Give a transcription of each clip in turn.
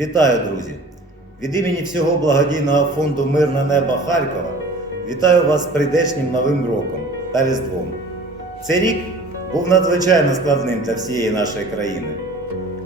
Вітаю, друзі! Від імені всього благодійного фонду Мирне небо Харкова вітаю вас з прийдешнім новим роком та Різдвом. Цей рік був надзвичайно складним для всієї нашої країни.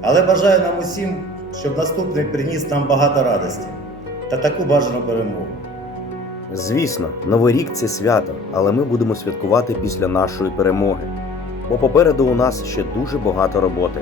Але бажаю нам усім, щоб наступний приніс нам багато радості та таку бажану перемогу. Звісно, Новий рік це свято, але ми будемо святкувати після нашої перемоги. Бо попереду у нас ще дуже багато роботи.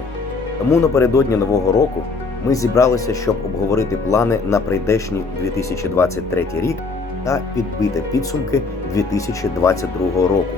Тому напередодні Нового року ми зібралися, щоб обговорити плани на прийдешній 2023 рік та підбити підсумки 2022 року.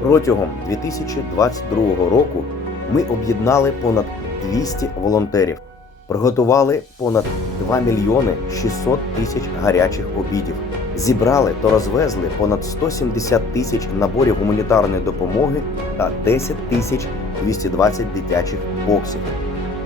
Протягом 2022 року ми об'єднали понад 200 волонтерів, приготували понад 2 мільйони 600 тисяч гарячих обідів, зібрали та розвезли понад 170 тисяч наборів гуманітарної допомоги та 10 тисяч 220 дитячих боксів.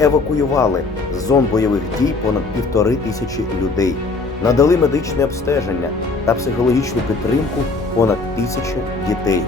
Евакуювали. З зон бойових дій понад півтори тисячі людей, надали медичне обстеження та психологічну підтримку понад тисячі дітей,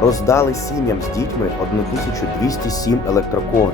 роздали сім'ям з дітьми 1207 електрокод,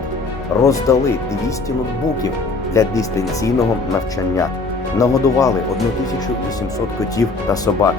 роздали 200 ноутбуків для дистанційного навчання, нагодували 1800 котів та собак,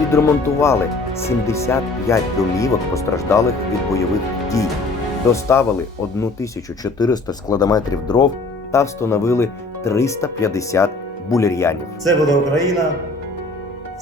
відремонтували 75 домівок постраждалих від бойових дій, доставили 1400 складометрів дров та встановили 350 булір'янів. Це буде Україна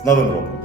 з Новим роком!